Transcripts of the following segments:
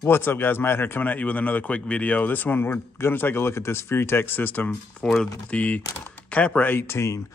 What's up guys, Matt here coming at you with another quick video. This one, we're gonna take a look at this Furitek system for the Capra 18.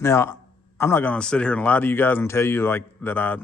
Now, I'm not gonna sit here and lie to you guys and tell you like that I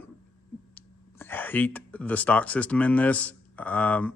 hate the stock system in this um,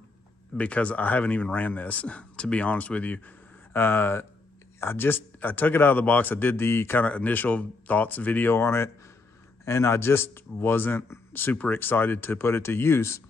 because I haven't even ran this, to be honest with you. Uh, I just, I took it out of the box. I did the kind of initial thoughts video on it and I just wasn't super excited to put it to use.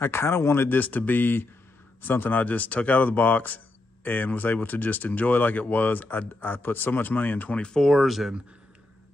I kind of wanted this to be something I just took out of the box and was able to just enjoy like it was. I, I put so much money in 24s and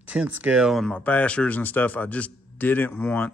10th scale and my bashers and stuff. I just didn't want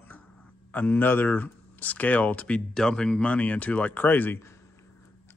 another scale to be dumping money into like crazy.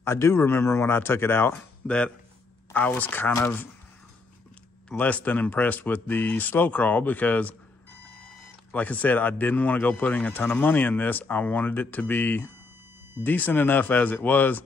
I do remember when I took it out that I was kind of less than impressed with the slow crawl because like I said, I didn't want to go putting a ton of money in this. I wanted it to be decent enough as it was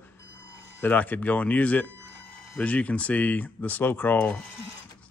that I could go and use it. But as you can see, the slow crawl,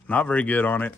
not very good on it.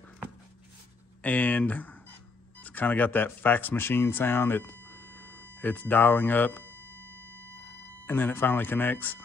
And it's kind of got that fax machine sound. It, it's dialing up and then it finally connects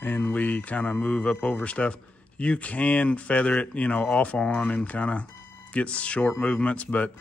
and we kind of move up over stuff. You can feather it, you know, off on and kind of gets short movements, but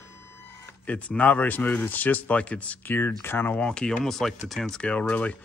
it's not very smooth. It's just like it's geared kind of wonky, almost like the 10 scale, really.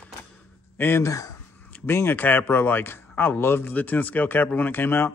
And being a Capra, like I loved the 10 scale Capra when it came out,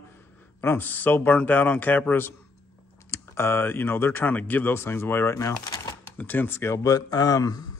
but I'm so burnt out on Capras. Uh, you know, they're trying to give those things away right now, the 10 scale. But, um,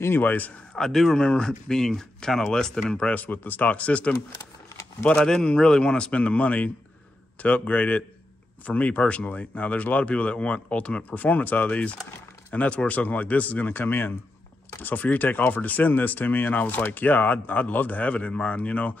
anyways, I do remember being kind of less than impressed with the stock system, but I didn't really want to spend the money to upgrade it for me personally. Now, there's a lot of people that want ultimate performance out of these, and that's where something like this is going to come in. So Furitek offered to send this to me, and I was like, yeah, I'd, I'd love to have it in mine, you know.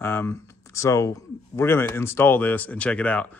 Um, so we're going to install this and check it out.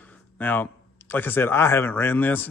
Now, like I said, I haven't ran this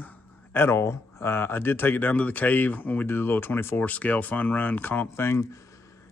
at all. Uh, I did take it down to the cave when we did a little 24 scale fun run comp thing,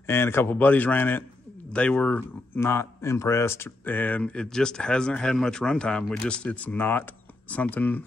and a couple buddies ran it they were not impressed and it just hasn't had much runtime. We just, it's not something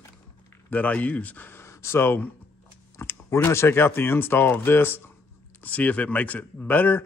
that I use. So we're going to check out the install of this, see if it makes it better.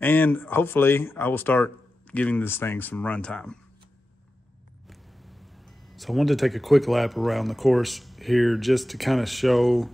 And hopefully I will start giving this thing some runtime. So I wanted to take a quick lap around the course here just to kind of show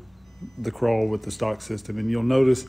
the crawl with the stock system. And you'll notice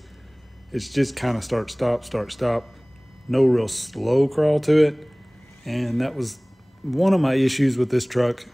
it's just kind of start, stop, start, stop no real slow crawl to it. And that was one of my issues with this truck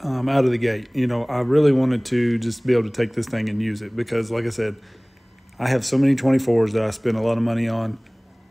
um, out of the gate. You know, I really wanted to just be able to take this thing and use it because, like I said, I have so many 24s that I spend a lot of money on.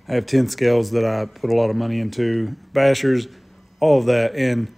I have 10 scales that I put a lot of money into, bashers, all of that. And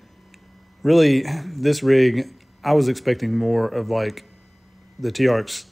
really, this rig, I was expecting more of like the TRX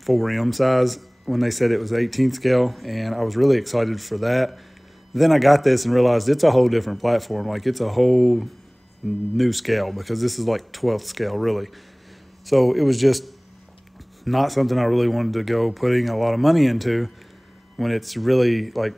4M size when they said it was 18 scale, and I was really excited for that. Then I got this and realized it's a whole different platform. Like it's a whole new scale because this is like 12th scale, really. So it was just not something I really wanted to go putting a lot of money into when it's really like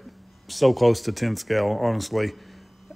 so close to 10 scale, honestly.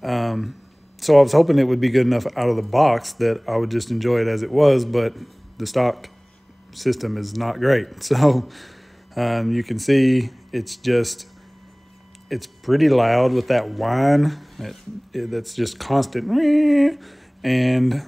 Um, so I was hoping it would be good enough out of the box that I would just enjoy it as it was, but the stock system is not great. So um, you can see it's just, it's pretty loud with that whine it, that's just constant. And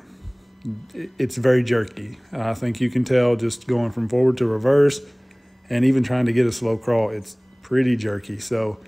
it's very jerky. I think you can tell just going from forward to reverse and even trying to get a slow crawl, it's pretty jerky. So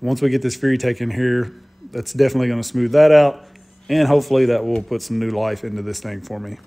once we get this Furitek in here, that's definitely going to smooth that out. And hopefully that will put some new life into this thing for me.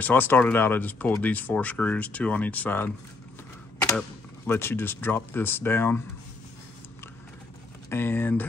So I started out, I just pulled these four screws, two on each side. That lets you just drop this down. And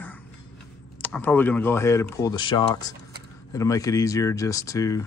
I'm probably gonna go ahead and pull the shocks. It'll make it easier just to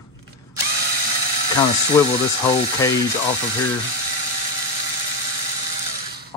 kind of swivel this whole cage off of here,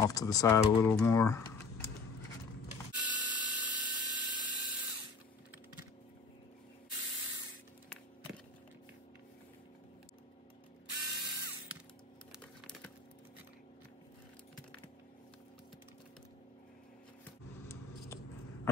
off to the side a little more.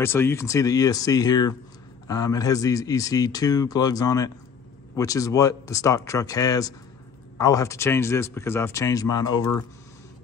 So you can see the ESC here. Um, it has these EC2 plugs on it, which is what the stock truck has. I'll have to change this because I've changed mine over.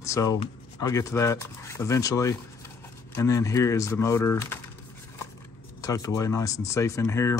So I'll get to that eventually. And then here is the motor tucked away nice and safe in here.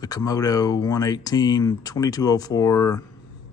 The Komodo 118 2204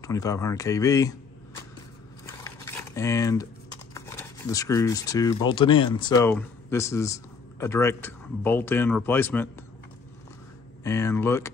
2500 kV. And the screws to bolt it in. So this is a direct bolt-in replacement. And look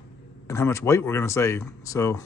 at how much weight we're gonna save. So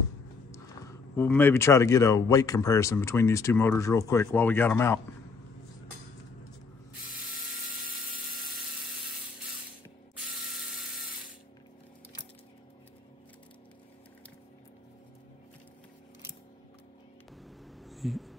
we'll maybe try to get a weight comparison between these two motors real quick while we got them out.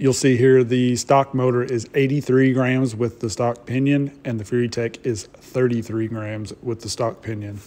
You'll see here the stock motor is 83 grams with the stock pinion and the Furitek is 33 grams with the stock pinion.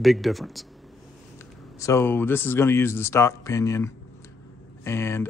Big difference. So this is going to use the stock pinion and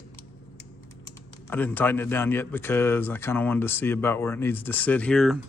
I didn't tighten it down yet because I kind of wanted to see about where it needs to sit here.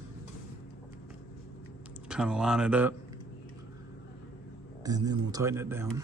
Kind of line it up and then we'll tighten it down.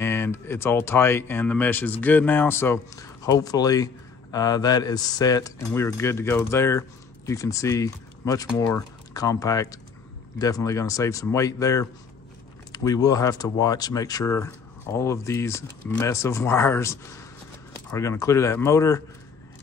And it's all tight and the mesh is good now. So hopefully uh, that is set and we are good to go there. You can see much more compact, definitely gonna save some weight there. We will have to watch, make sure all of these mess of wires are gonna clear that motor.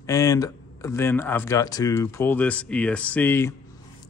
And then I've got to pull this ESC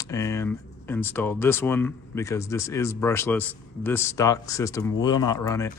and install this one because this is brushless. This stock system will not run it.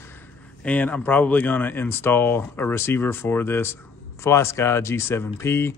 And I'm probably gonna install a receiver for this FlySky G7P.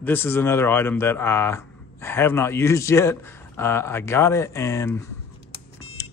This is another item that I have not used yet. Uh, I got it and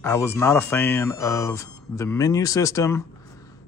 I was not a fan of the menu system.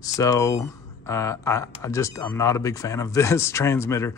So uh, I, I just, I'm not a big fan of this transmitter.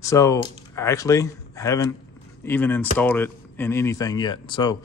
So I actually haven't even installed it in anything yet. So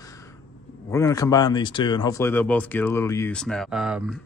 we're gonna combine these two and hopefully they'll both get a little use now. Um,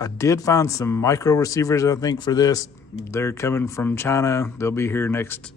I did find some micro receivers, I think, for this they're coming from China. They'll be here next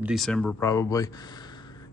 December probably.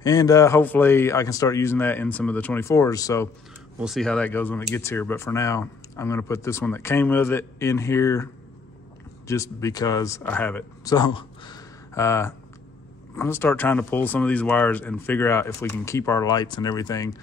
And uh, hopefully I can start using that in some of the 24s. So we'll see how that goes when it gets here. But for now, I'm going to put this one that came with it in here just because I have it. So uh, I'm going to start trying to pull some of these wires and figure out if we can keep our lights and everything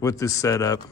with this setup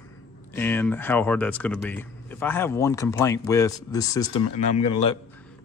and how hard that's going to be. If I have one complaint with this system and I'm going to let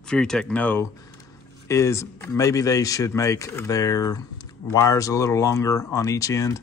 Furitek know is maybe they should make their wires a little longer on each end.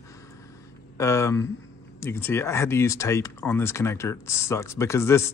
Um, you can see I had to use tape on this connector. It sucks because this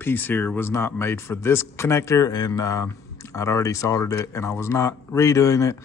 piece here was not made for this connector and uh, I'd already soldered it and I was not redoing it.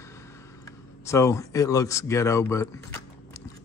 So it looks ghetto, but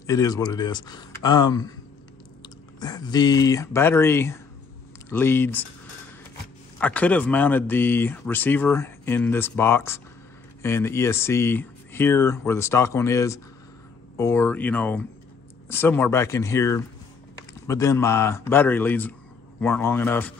it is what it is. Um, the battery leads I could have mounted the receiver in this box and the ESC here where the stock one is, or, you know, somewhere back in here. But then my battery leads weren't long enough.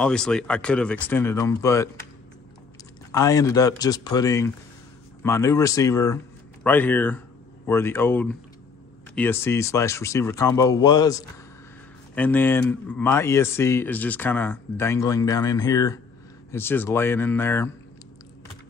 Obviously, I could have extended them, but I ended up just putting my new receiver right here where the old ESC slash receiver combo was and then my ESC is just kind of dangling down in here. It's just laying in there.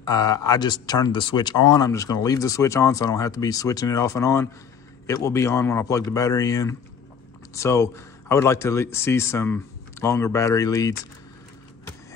Uh, I just turned the switch on. I'm just going to leave the switch on so I don't have to be switching it off and on. It will be on when I plug the battery in. So I would like to see some longer battery leads.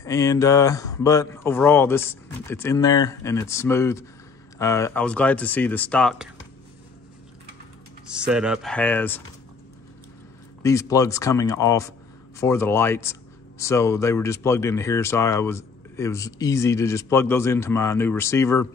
And uh, but overall, this it's in there and it's smooth. Uh, I was glad to see the stock setup has these plugs coming off for the lights. So they were just plugged into here. So I was, it was easy to just plug those into my new receiver.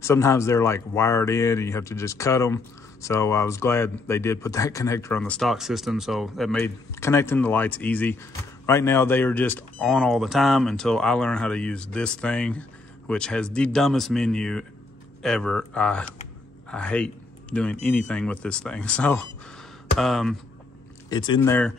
Sometimes they're like wired in and you have to just cut them. So I was glad they did put that connector on the stock system. So that made connecting the lights easy. Right now they are just on all the time until I learn how to use this thing, which has the dumbest menu ever. I, I hate doing anything with this thing. So um, it's in there,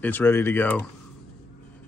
it's ready to go.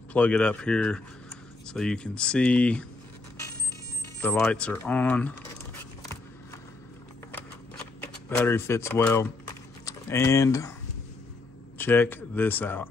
Plug it up here so you can see the lights are on. Battery fits well. And check this out.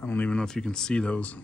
I don't even know if you can see those.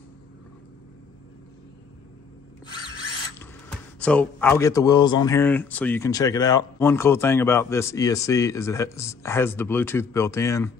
So I'll get the wheels on here so you can check it out. One cool thing about this ESC is it has, has the Bluetooth built in.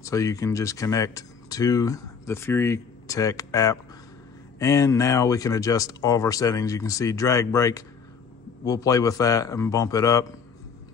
So you can just connect to the Fury Tech app. And now we can adjust all of our settings. You can see drag brake. We'll play with that and bump it up.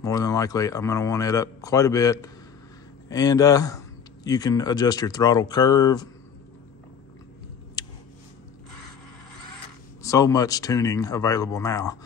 More than likely, I'm gonna want it up quite a bit. And uh, you can adjust your throttle curve, so much tuning available now.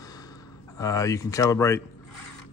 Uh, you can calibrate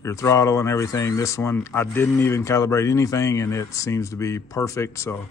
your throttle and everything. This one, I didn't even calibrate anything and it seems to be perfect, so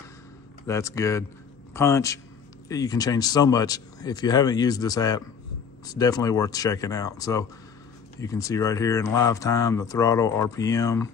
that's good. Punch, you can change so much. If you haven't used this app, it's definitely worth checking out. So you can see right here in live time, the throttle, RPM.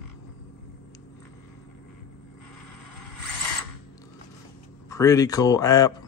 Pretty cool app.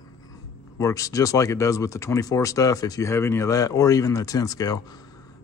Works just like it does with the 24 stuff if you have any of that, or even the 10 scale.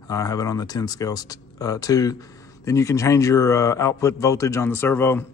I have it on the 10 scales uh, too. Then you can change your uh, output voltage on the servo.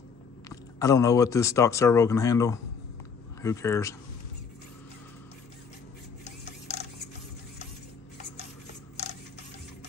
I don't know what this stock servo can handle. Who cares?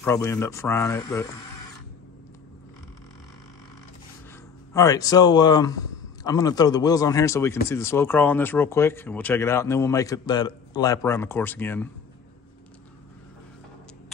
Probably end up frying it, but. All right, so um, I'm going to throw the wheels on here so we can see the slow crawl on this real quick, and we'll check it out, and then we'll make it that lap around the course again.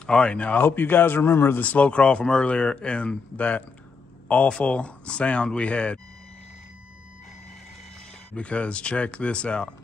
All right, now I hope you guys remember the slow crawl from earlier and that awful sound we had. Because check this out.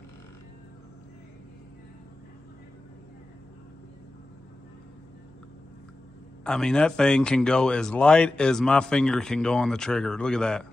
I mean, that thing can go as light as my finger can go on the trigger. Look at that.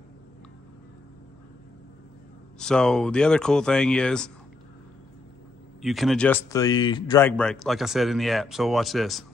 So the other cool thing is you can adjust the drag brake, like I said in the app. So watch this.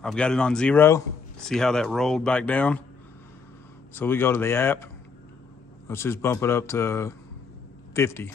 I've got it on zero. See how that rolled back down? So we go to the app. Let's just bump it up to 50.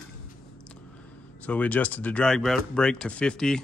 So we adjusted the drag brake to 50.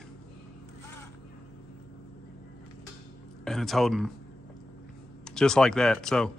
And it's holding just like that. So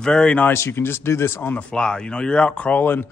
very nice. You can just do this on the fly. You know, you're out crawling.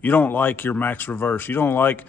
You don't like your max reverse. You don't like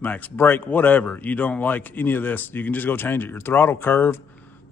max brake, whatever. You don't like any of this. You can just go change it. Your throttle curve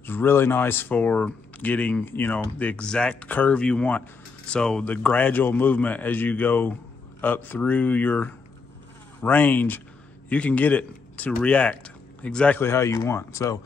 is really nice for getting, you know, the exact curve you want. So the gradual movement as you go up through your range, you can get it to react exactly how you want. So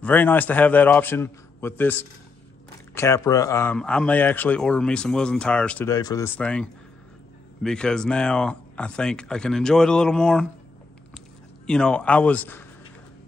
very nice to have that option with this Capra. Um, I may actually order me some wheels and tires today for this thing because now I think I can enjoy it a little more. You know, I was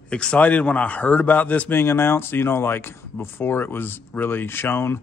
excited when I heard about this being announced, you know, like before it was really shown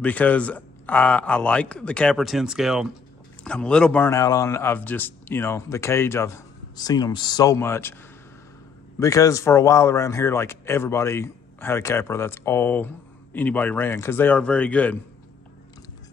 because I, I like the Capra 10 scale. I'm a little burnt out on it. I've just, you know, the cage, I've seen them so much because for a while around here, like everybody had a Capra. That's all anybody ran because they are very good.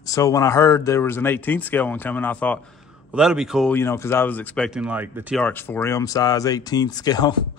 So when I heard there was an 18th scale one coming, I thought, well, that'll be cool, you know, because I was expecting like the TRX 4M size 18th scale,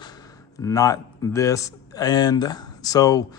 not this. And so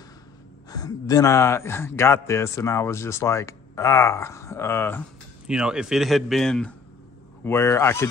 then I got this and I was just like, ah, uh, you know, if it had been where I could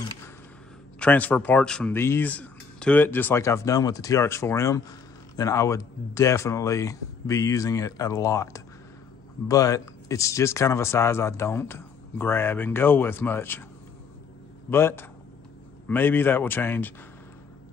transfer parts from these to it, just like I've done with the TRX 4M, then I would definitely be using it a lot. But it's just kind of a size I don't grab and go with much. But maybe that will change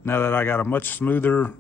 now that I got a much smoother,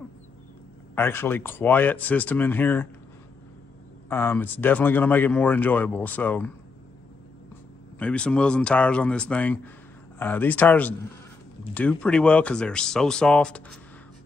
actually quiet system in here. um, it's definitely going to make it more enjoyable. So maybe some wheels and tires on this thing. Uh, these tires do pretty well because they're so soft,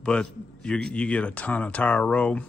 but you, you get a ton of tire roll,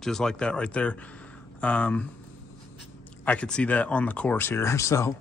just like that right there. Um, I could see that on the course here, so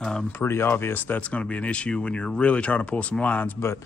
um, pretty obvious that's going to be an issue when you're really trying to pull some lines. But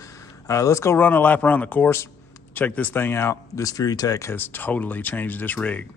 uh, let's go run a lap around the course. Check this thing out. This Furitek has totally changed this rig.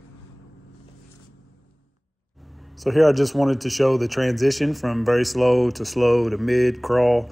So here I just wanted to show the transition from very slow to slow to mid crawl.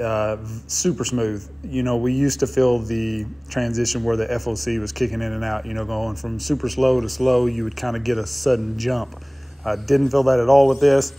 Uh, super smooth. You know, we used to feel the transition where the FOC was kicking in and out, you know, going from super slow to slow, you would kind of get a sudden jump. I didn't feel that at all with this.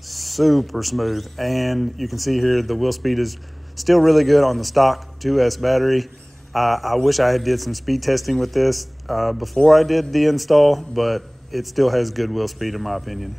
Super smooth. And you can see here the wheel speed is still really good on the stock 2S battery. Uh, I wish I had did some speed testing with this uh, before I did the install, but it still has good wheel speed in my opinion.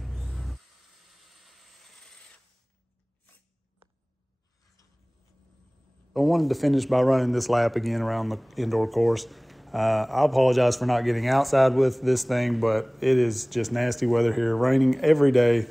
I wanted to finish by running this lap again around the indoor course. Uh, I apologize for not getting outside with this thing, but it is just nasty weather here, raining every day.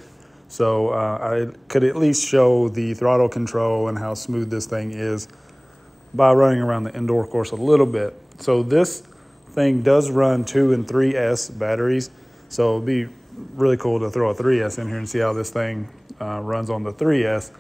So uh, I could at least show the throttle control and how smooth this thing is by running around the indoor course a little bit. So this thing does run two and 3S batteries. So it'd be really cool to throw a 3S in here and see how this thing uh, runs on the 3S.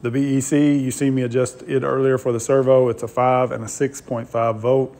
The BEC, you see me adjust it earlier for the servo. It's a 5 and a 6.5 volt.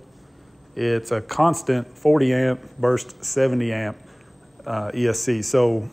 It's a constant 40 amp burst 70 amp uh, ESC. So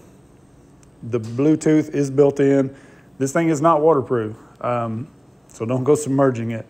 the Bluetooth is built in. This thing is not waterproof, um, so don't go submerging it.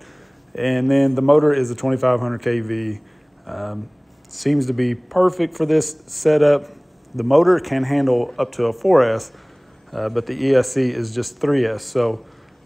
And then the motor is a 2500 kV. Um, seems to be perfect for this setup. The motor can handle up to a 4S, uh, but the ESC is just 3S. So,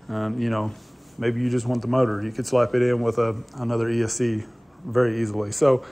um, you know, maybe you just want the motor. You could slap it in with a, another ESC very easily. So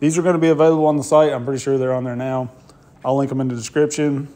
these are going to be available on the site. I'm pretty sure they're on there now. I'll link them in the description.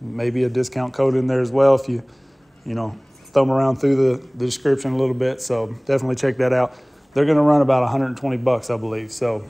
Maybe a discount code in there as well if you, you know, thumb around through the, the description a little bit. So definitely check that out. They're going to run about 120 bucks, I believe. So,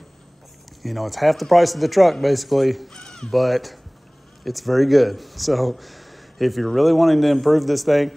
you know, it's half the price of the truck basically, but it's very good. So if you're really wanting to improve this thing,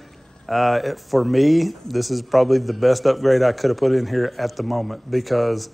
uh, for me, this is probably the best upgrade I could have put in here at the moment because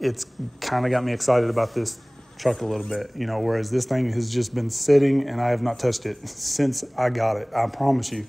it's kind of got me excited about this truck a little bit, you know, whereas this thing has just been sitting and I have not touched it since I got it, I promise you.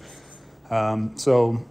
Um, so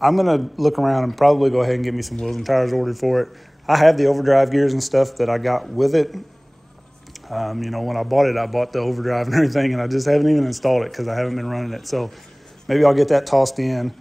I'm gonna look around and probably go ahead and get me some wheels and tires ordered for it. I have the overdrive gears and stuff that I got with it. Um, you know, when I bought it, I bought the overdrive and everything, and I just haven't even installed it because I haven't been running it. So maybe I'll get that tossed in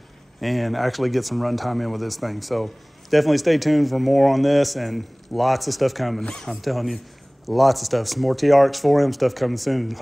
and actually get some runtime in with this thing. So definitely stay tuned for more on this and lots of stuff coming. I'm telling you, lots of stuff. Some more TRX 4M stuff coming soon.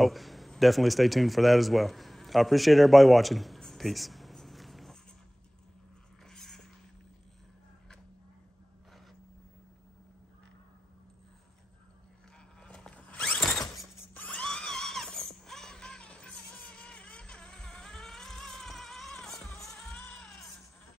Definitely stay tuned for that as well. I appreciate everybody watching. Peace.